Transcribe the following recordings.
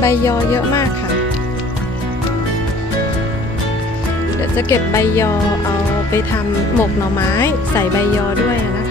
ใบยอเยอะมากค่ะ เดี๋ยวจะเก็บใบยอเอาไปทำหมกหน่อไม้ ใส่ใบยอด้วยนะ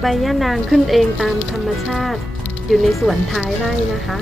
ใบย่านางขึ้นเองตามธรรมชาติ อยู่ในสวนท้ายไร่นะคะ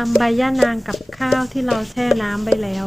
ตำใบย่านางกับข้าวที่เราแช่น้ำไปแล้ว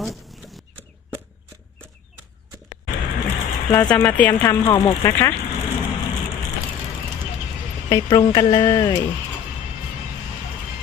เราจะมาเตรียมทำห่อหมกนะคะ ไปปรุงกันเลย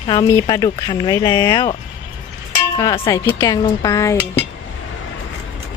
เรามีปลาดุกหั่นไว้แล้ว ก็ใส่พริกแกงลงไป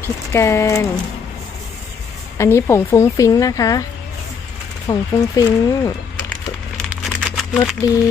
พริกแกง อันนี้ผงฟุ้งฟิ้งนะคะ ผงฟุ้งฟิ้งรสดี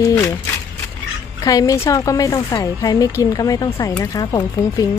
รไม่ชอบก็ไม่ต้องใส่ ใครไม่กินก็ไม่ต้องใส่นะคะผงฟุ้งฟิ้ง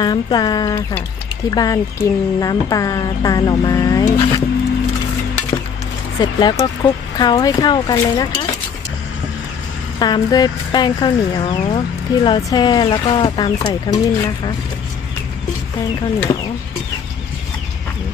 น้ำปลาค่ะ ที่บ้านกินน้ำปลาตาหน่อไม้ เสร็จแล้วก็คลุกเคล้าให้เข้ากันเลยนะคะ ตามด้วยแป้งข้าวเหนียวที่เราแช่แล้วก็ตามใส่ขมิ้นนะคะ แป้งข้าวเหนียว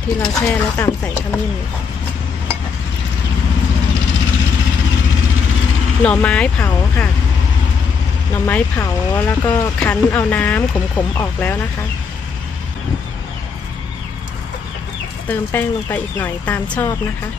ที่เราแช่แล้วตามใส่ขมิ้น หน่อไม้เผาค่ะ หน่อไม้เผาแล้วก็คั้นเอาน้ำขมๆออกแล้วนะคะ เติมแป้งลงไปอีกหน่อยตามชอบนะคะ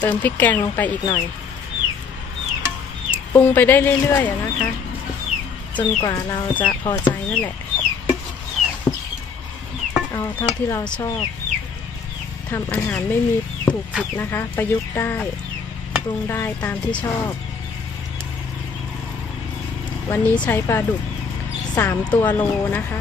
เติมพริกแกงลงไปอีกหน่อย ปรุงไปได้เรื่อยๆนะคะ จนกว่าเราจะพอใจนั่นแหละ เอาเท่าที่เราชอบทำอาหารไม่มีถูกผิดนะคะ ประยุกต์ได้ปรุงได้ตามที่ชอบ วันนี้ใช้ปลาดุกสามตัวโลนะคะ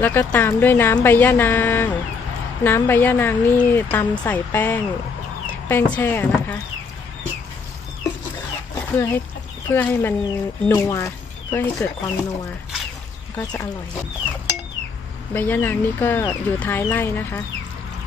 แล้วก็ตามด้วยน้ำใบย่านาง น้ำใบย่านางนี่ตำใส่แป้ง แป้งแช่นะคะ เพื่อให้ เพื่อให้มันนัว เพื่อให้เกิดความนัว ก็จะอร่อย ใบยะนางนี่ก็อยู่ท้ายไร่นะคะ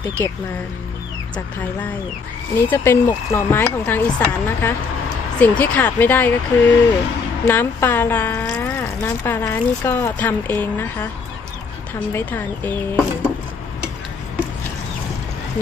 ไปเก็บมาจากท้ายไร่ นี้จะเป็นหมกหน่อไม้ของทางอีสานนะคะ สิ่งที่ขาดไม่ได้ก็คือ น้ำปลาร้า น้ำปลาร้านี่ก็ทำเองนะคะทำไว้ทานเอง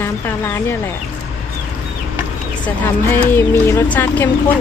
น้ำปลาร้าเนี่ยแหละ จะทำให้มีรสชาติเข้มข้น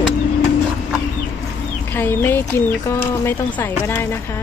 รไม่กินก็ไม่ต้องใส่ก็ได้นะคะ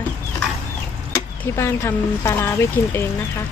ที่บ้านทำปลาร้าไว้กินเองนะคะ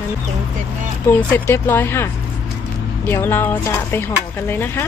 นั้นปรุงเสร็จแล้วปรุงเสร็จเรียบร้อยค่ะ เดี๋ยวเราจะไปห่อกันเลยนะคะ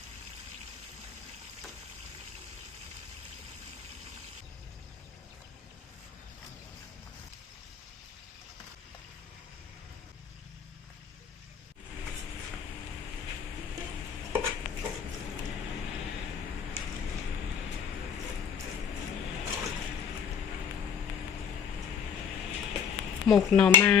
หมกหน่อไม้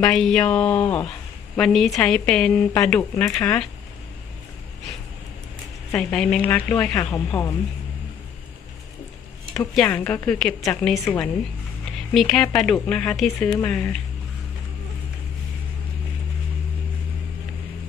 ใบยอ วันนี้ใช้เป็นปลาดุกนะคะ ใส่ใบแมงลักด้วยค่ะ หอมๆ ทุกอย่างก็คือเก็บจากในสวน มีแค่ปลาดุกนะคะที่ซื้อมา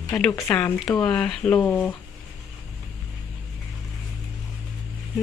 ปลาดุกสามตัวโล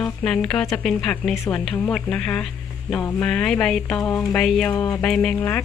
นอกนั้นก็จะเป็นผักในสวนทั้งหมดนะคะ หน่อไม้ใบตอง ใบยอ ใบแมงลัก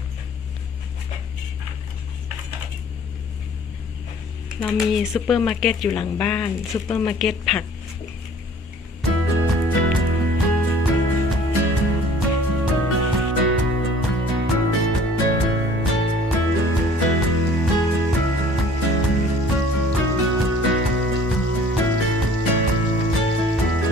เรามีซูเปอร์มาร์เก็ตอยู่หลังบ้านซูเปอร์มาร์เก็ตผัก